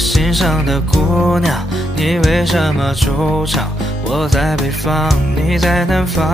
心上的姑娘，你为什么惆怅？我在北方，你在南方。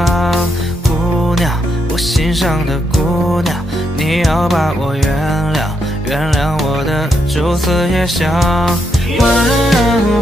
姑娘，我心上的姑娘，你要把我原谅，原谅我的如此野想。弯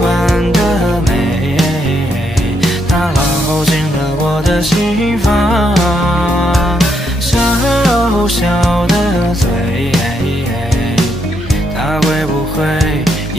弯的眉，它烙进了我的心房。小小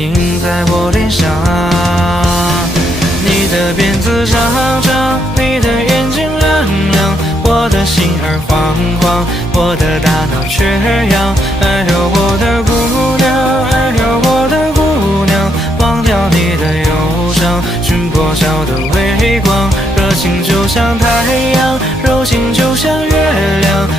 印在我脸上？你的辫子长长，你的眼睛亮亮，我的心儿慌慌，我的大脑缺氧。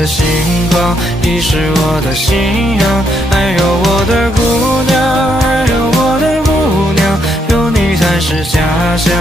的星光，你是我的信仰。哎呦，我的姑娘，哎呦，我的姑娘，有你才是家乡，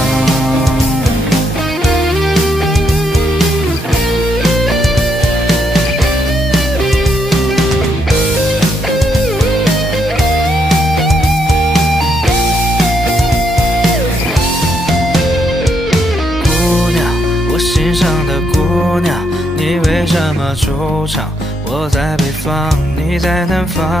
心上的姑娘，你为什么出场？我在北方，你在南方。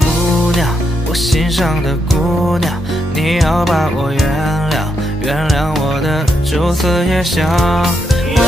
姑娘，我心上的姑娘，你要把我原谅，原谅我的如此野想。弯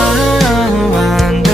弯的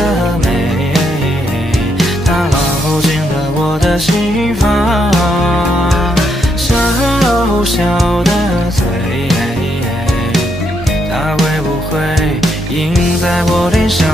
印在我脸上？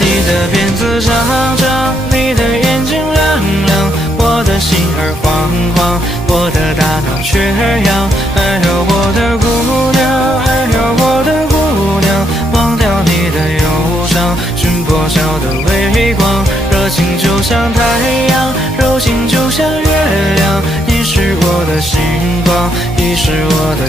你的辫子长长，你的眼睛亮亮，我的心儿慌慌，我的大脑缺氧。哎呦，我的姑娘，哎呦，我的姑娘，忘掉你的忧伤，寻破晓的微光，热情就像太阳，柔情就像月亮，你是我的星光，你是我的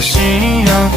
信仰。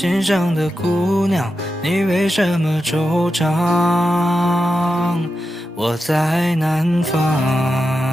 心上的姑娘，你为什么惆怅？我在南方。